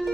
ปร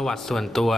ะวัติส่วนตัว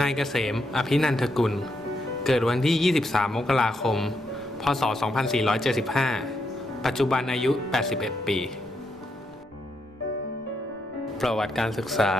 นายเกษม อภินันทกุล เกิดวันที่ 23 มกราคม พศ 2475 ปัจจุบันอายุ 81 ปี ประวัติการศึกษา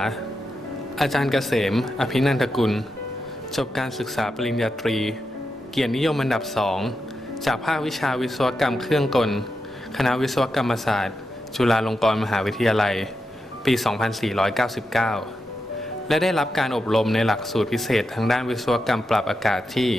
อาจารย์เกษม อภินันทกุล จบการศึกษาปริญญาตรี เกียรตินิยมอันดับสอง จากภาควิชาวิศวกรรมเครื่องกล คณะวิศวกรรมศาสตร์ จุฬาลงกรณ์มหาวิทยาลัย ปี 2499 และได้รับการอบรมในหลักสูตรพิเศษทางด้านวิศวกรรมปรับอากาศที่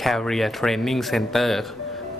Carrier Training Center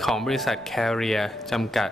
ของบริษัท Carrier จำกัด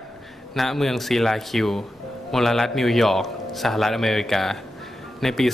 ณ เมืองซีลาคิว มลรัฐนิวยอร์ก สหรัฐอเมริกา ในปี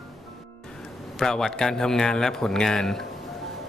2515 ประวัติการทำงานและผลงาน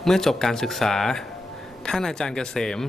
เมื่อจบการศึกษา ท่านอาจารย์เกษม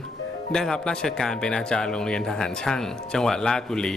ได้รับราชการเป็นอาจารย์โรงเรียนทหารช่าง จังหวัดราชบุรี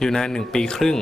อยู่นานหนึ่งปีครึ่ง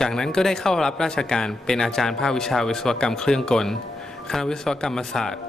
จากนั้นก็ได้เข้ารับราชการเป็นอาจารย์ภาควิชาวิศวกรรมเครื่องกล คณะวิศวกรรมศาสตร์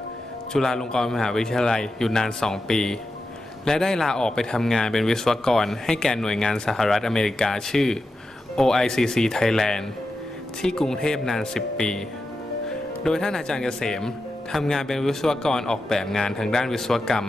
จุฬาลงกรณ์มหาวิทยาลัย อยู่นาน 2 ปี และได้ลาออกไปทำงานเป็นวิศวกร ให้แก่หน่วยงานสหรัฐอเมริกาชื่อ OICC Thailand ที่กรุงเทพนาน 10 ปี โดยท่านอาจารย์เกษมทำงานเป็นวิศวกรออกแบบงานทางด้านวิศวกรรม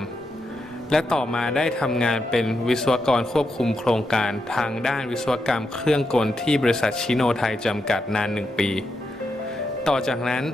และต่อมาได้ทำงานเป็นวิศวกรควบคุมโครงการทางด้านวิศวกรรมเครื่องกลที่บริษัทชิโนไทยจำกัดนานหนึ่งปี ต่อจากนั้น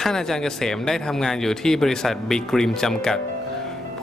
ท่านอาจารย์เกษมได้ทำงานอยู่ที่บริษัทบิ๊กริมจำกัด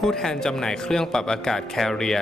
ผู้แทนจำหน่ายเครื่องปรับอากาศแคเรีย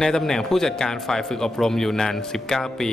ในตำแหน่งผู้จัดการฝ่ายฝึกอบรมอยู่นาน 19 ปี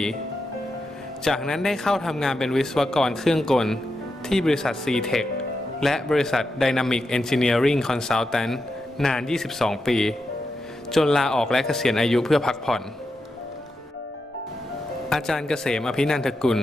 จากนั้นได้เข้าทำงานเป็นวิศวกรเครื่องกล ที่บริษัท c t e c h และบริษัท Dynamic Engineering Consultant นาน 22 ปี จนลาออกและเกษียณอายุเพื่อพักผ่อน อาจารย์เกษมอภินันทกุล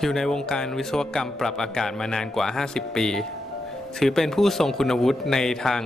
อยู่ในวงการวิศวกรรมปรับอากาศมานานกว่า 50 ปี ถือเป็นผู้ทรงคุณวุฒิในทาง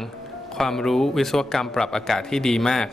ความรู้วิศวกรรมปรับอากาศที่ดีมาก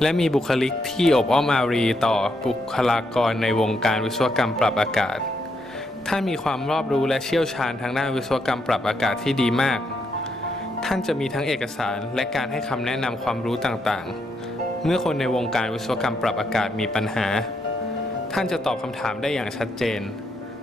และมีบุคลิกที่อบอ้อมอารีต่อบุคลากรในวงการวิศวกรรมปรับอากาศ ท่านมีความรอบรู้และเชี่ยวชาญทางด้านวิศวกรรมปรับอากาศที่ดีมาก ท่านจะมีทั้งเอกสารและการให้คำแนะนำความรู้ต่างๆ เมื่อคนในวงการวิศวกรรมปรับอากาศมีปัญหา ท่านจะตอบคำถามได้อย่างชัดเจน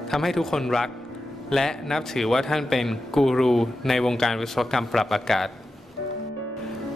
ทำให้ทุกคนรักและนับถือว่าท่านเป็นกูรูในวงการวิศวกรรมปรับอากาศ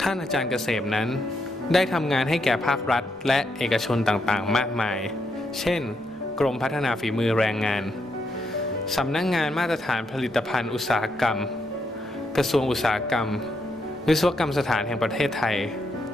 ท่านอาจารย์เกษมนั้น ได้ทำงานให้แก่ภาครัฐ และเอกชนต่างๆ มากมาย เช่น กรมพัฒนาฝีมือแรงงาน สำนักงงานมาตรฐานผลิตภัณฑ์อุตสาหกรรม กระทรวงอุตสาหกรรม วิศวกรรมสถานแห่งประเทศไทย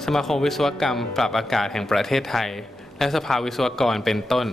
สมาคมวิศวกรรม ปรับอากาศแห่งประเทศไทย และสภาวิศวกรเป็นต้น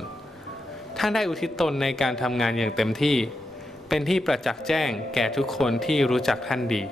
ท่านได้อุทิศตนในการทำงานอย่างเต็มที่ เป็นที่ประจักษ์แจ้งแก่ทุกคนที่รู้จักท่านดี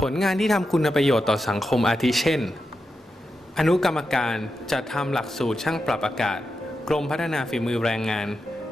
ผลงานที่ทำคุณประโยชน์ต่อสังคมอาทิเช่น อนุกรรมการจัดทำหลักสูตรช่างปรับอากาศ กรมพัฒนาฝีมือแรงงาน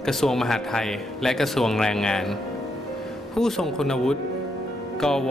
กระทรวงมหาดไทย และกระทรวงแรงงาน ผู้ทรงคุณวุฒิกว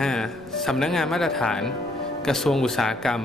115 สำนักงานมาตรฐาน กระทรวงอุตสาหกรรม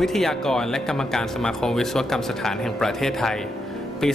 วิทยากรและกรรมการสมาคมวิศวกรรมสถานแห่งประเทศไทย ปี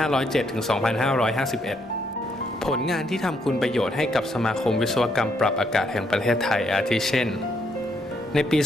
2507ถึง2551 ผลงานที่ทำคุณประโยชน์ให้กับสมาคมวิศวกรรมปรับอากาศแห่งประเทศไทยอาทิเช่น ในปี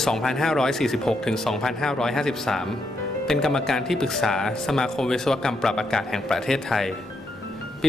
2546 ถึง 2553 เป็นกรรมการที่ปรึกษาสมาคมวิศวกรรมปรับอากาศแห่งประเทศไทย ปี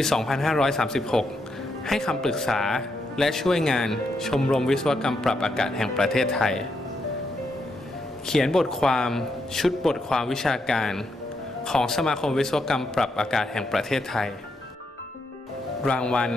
2536 ให้คำปรึกษาและช่วยงานชมรมวิศวกรรมปรับอากาศแห่งประเทศไทย เขียนบทความชุดบทความวิชาการ ของสมาคมวิศวกรรมปรับอากาศแห่งประเทศไทย รางวัล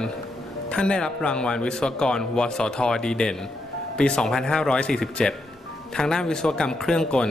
ท่านได้รับรางวัลวิศวกร วสท ดีเด่น ปี 2547 ทางด้านวิศวกรรมเครื่องกล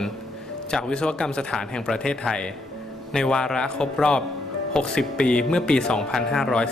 จากวิศวกรรมสถานแห่งประเทศไทย ในวาระครบรอบ 60 ปีเมื่อปี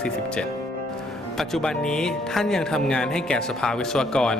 2547 ปัจจุบันนี้ท่านยังทำงานให้แก่สภาวิศวกร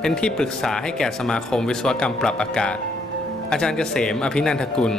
เป็นที่ปรึกษาให้แก่สมาคมวิศวกรรมปรับอากาศ อาจารย์เกษม อภินันทกุล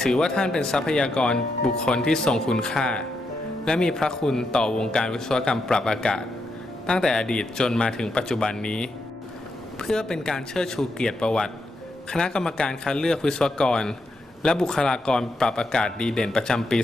ถือว่าท่านเป็นทรัพยากรบุคคลที่ทรงคุณค่า และมีพระคุณต่อวงการวิศวกรรมปรับอากาศ ตั้งแต่อดีตจนมาถึงปัจจุบันนี้ เพื่อเป็นการเชิดชูเกียรติประวัติ คณะกรรมการคัดเลือกวิศวกร และบุคลากรปรับอากาศดีเด่นประจำปี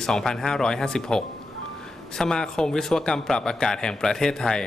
2556 สมาคมวิศวกรรมปรับอากาศแห่งประเทศไทย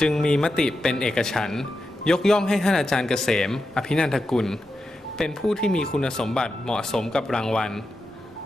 จึงมีมติเป็นเอกฉันยกย่องให้ท่านอาจารย์เกษม อภินันทกุล เป็นผู้ที่มีคุณสมบัติเหมาะสมกับรางวัล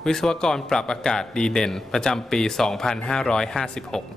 วิศวกรปรับอากาศดีเด่น ประจำปี 2556